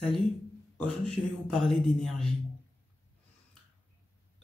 Salut, aujourd'hui je vais vous parler d'énergie.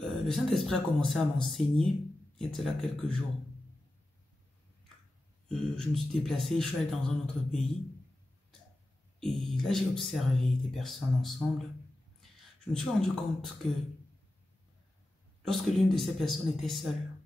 Euh, le Saint-Esprit a commencé à m'enseigner il y a là quelques jours. Euh, je me suis déplacé, je suis allé dans un autre pays. Et là j'ai observé des personnes ensemble. Je me suis rendu compte que lorsque l'une de ces personnes était seule,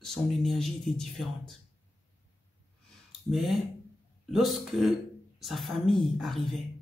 son énergie était différente. Mais lorsque sa famille arrivait,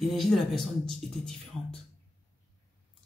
l'énergie de la personne était différente.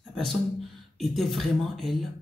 La personne était vraiment elle,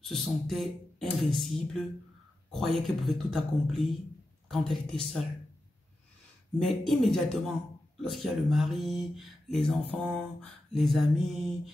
se sentait invincible, croyait qu'elle pouvait tout accomplir quand elle était seule. Mais immédiatement, lorsqu'il y a le mari, les enfants, les amis,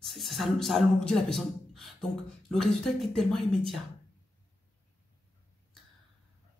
ça, ça, alourdit la personne. Donc, le résultat était tellement immédiat.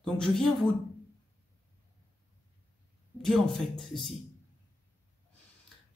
Donc, je viens vous dire en fait ceci.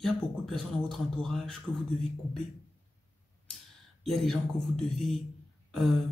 Y a beaucoup de personnes dans votre entourage que vous devez couper. Il y a des gens que vous devez, euh,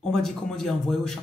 on va dire, comment dire, envoyer au champ.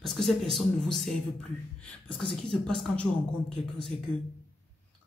Parce que ces personnes ne vous servent plus. Parce que ce qui se passe quand tu rencontres quelqu'un, c'est que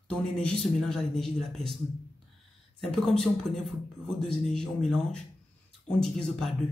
ton énergie se mélange à l'énergie de la personne. C'est un peu comme si on prenait vos, deux énergies, on mélange, on divise par deux.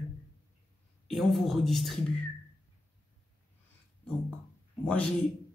Et on vous redistribue. Donc, moi j'ai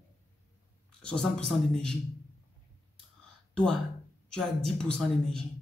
60% d'énergie. Toi, tu as 10% d'énergie.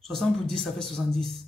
60 pour 10, ça fait 70.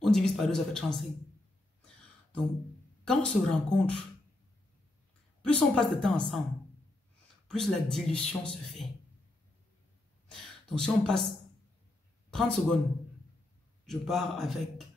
On divise par 2, ça fait 35. Donc, quand on se rencontre, plus on passe de temps ensemble, plus la dilution se fait. Donc, si on passe 30 secondes, je pars avec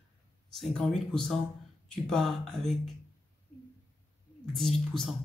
58%, tu pars avec 18%.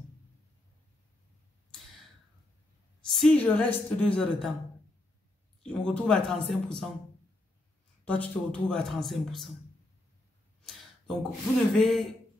Si je reste deux heures de temps, je me retrouve à 35%. Toi, tu te retrouves à 35%. Donc, vous devez...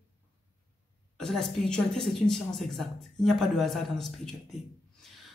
La spiritualité, c'est une science exacte. Il n'y a pas de hasard dans la spiritualité.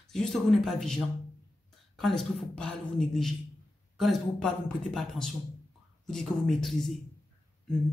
C'est juste que vous n'êtes pas vigilant. Quand l'esprit vous parle, vous négligez. Quand l'esprit vous parle, vous ne prêtez pas attention. Vous dites que vous maîtrisez. Mhm.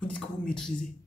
Vous dites que vous maîtrisez.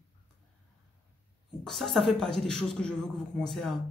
Donc ça, ça fait partie des choses que je veux que vous commencez à...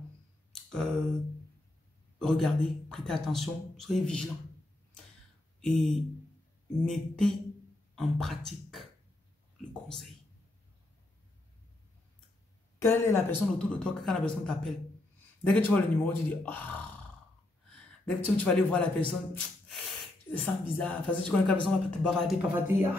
Euh, regardez, prêtez attention, soyez vigilants. Et mettez en pratique le conseil. Quelle est la personne autour de toi quand la personne t'appelle Dès que tu vois le numéro, tu dis Ah Dès que tu, vas aller voir la personne, tu te sens bizarre. Parce que tu connais que la personne va te bavarder, bavarder. Ah.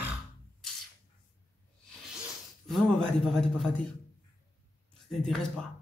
Vraiment bavarder, bavarder, bavarder. Ça ne t'intéresse pas.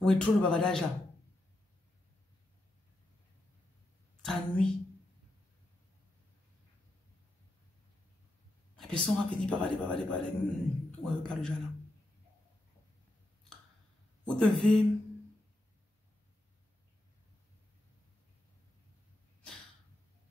Oui, trop de bavardage là? Nuit. La personne va venir parler, parler, parler. Ouais, pas le genre là. Vous devez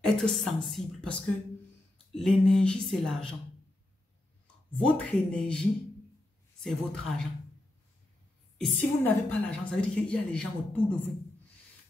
être sensible parce que l'énergie, c'est l'argent. Votre énergie, c'est votre argent. Et si vous n'avez pas l'argent, ça veut dire qu'il y a des gens autour de vous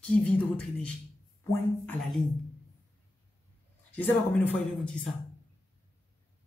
qui vident votre énergie point à la ligne. Je ne sais pas combien de fois il va vous dire ça.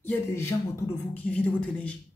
Il y a des gens autour de vous qui vident votre énergie.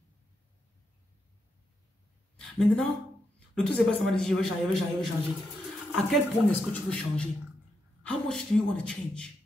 Maintenant, le tout, c'est pas seulement de dire je veux changer, je veux changer, je veux changer. À quel point est-ce que tu veux changer? How much do you want to change?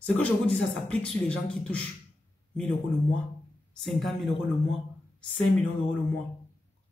Ce que je vous dis, ça s'applique sur les gens qui touchent 1000 euros le mois, 50 000 euros le mois, 5 millions d'euros le mois.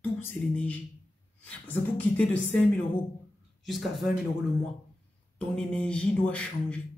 Tout, c'est l'énergie. Parce que pour quitter de 5 000 euros jusqu'à 20 000 euros le mois. Ton énergie doit changer.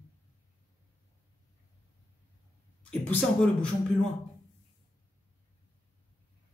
Et pousser encore le bouchon plus loin.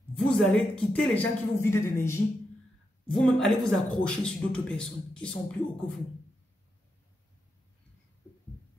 Vous allez quitter les gens qui vous vident d'énergie. Vous-même allez vous accrocher sur d'autres personnes qui sont plus hauts que vous.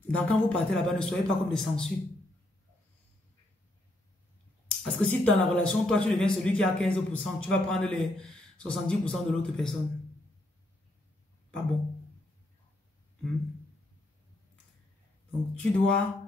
Donc quand vous partez là-bas, ne soyez pas comme des sensus. Parce que si dans la relation, toi tu deviens celui qui a 15%, tu vas prendre les 70% de l'autre personne pas bon. Hmm? Donc, tu dois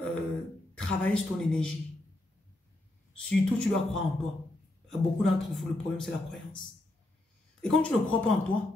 euh, travailler sur ton énergie. Surtout, tu dois croire en toi. Beaucoup d'entre vous, le problème, c'est la croyance. Et comme tu ne crois pas en toi,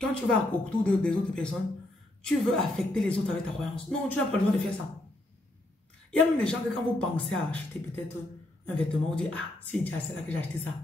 quand tu vas autour de, des autres personnes, tu veux affecter les autres avec ta croyance. Non, tu n'as pas le droit de faire ça. Il y a même des gens que quand vous pensez à acheter peut-être un vêtement, vous dites, ah, c'est c'est là que j'ai acheté ça.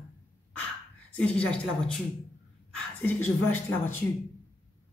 Ah, c'est dit que j'ai acheté la voiture. Dit que je veux acheter la voiture.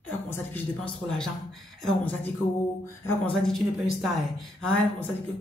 Elle va commencer à dire que je dépense trop l'argent. Elle va commencer à dire que, oh, elle va à dire tu n'es pas une star. Hein. Ah, elle va commencer à dire que,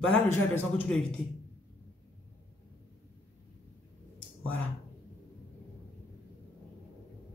voilà le jeu à personne que tu dois éviter. Voilà.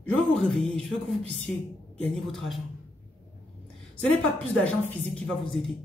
Je veux vous réveiller, je veux que vous puissiez gagner votre argent. Ce n'est pas plus d'argent physique qui va vous aider.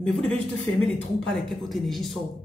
Mais vous devez juste fermer les trous par lesquels votre énergie sort.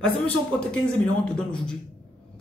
Parce que même si on porte 15 millions, on te donne aujourd'hui.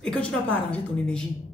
Et que tu n'as pas arrangé ton énergie.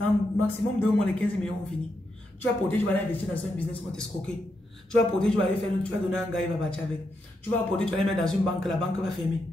Dans maximum deux mois, les 15 millions ont fini. Tu vas porter, tu vas aller investir dans un business, on va t'escroquer. Tu vas porter, tu vas aller faire, tu vas donner un gars, il va partir avec. Tu vas porter, tu vas aller mettre dans une banque, la banque va fermer.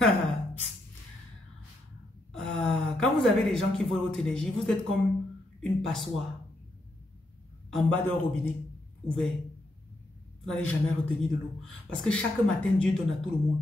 Ah, quand vous avez des gens qui volent votre énergie, vous êtes comme une passoire en bas d'un robinet ouvert. Vous n'allez jamais retenir de l'eau. Parce que chaque matin, Dieu donne à tout le monde.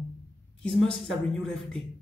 His mercies are renewed every day.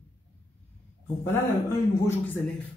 Donc voilà un nouveau jour qui se lève.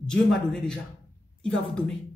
Dieu m'a donné déjà. Il va vous donner.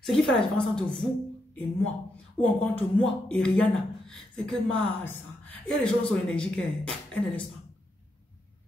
Ce qui fait la différence entre vous et moi, ou encore entre moi et Rihanna, c'est que ma, ça, il y a des choses sur l'énergie qu'elle ne laisse pas.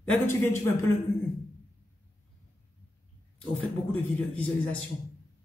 Dès que tu viens, tu veux un peu le... Mm, mm. Donc faites beaucoup de visualisation.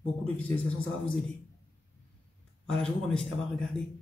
Beaucoup de visualisation, ça va vous aider. Voilà, je vous remercie d'avoir regardé.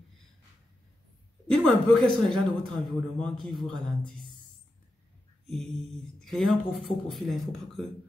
Dites-moi un peu quels sont les gens de votre environnement qui vous ralentissent? Et créez un faux profil. Il ne faut pas que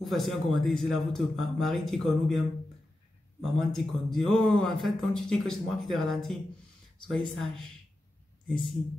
vous fassiez un commentaire ici, là, votre mari dit qu'on ou bien maman dit qu'on dit, oh, en fait, quand tu dis que c'est moi qui t'ai ralenti, soyez sage. Ainsi.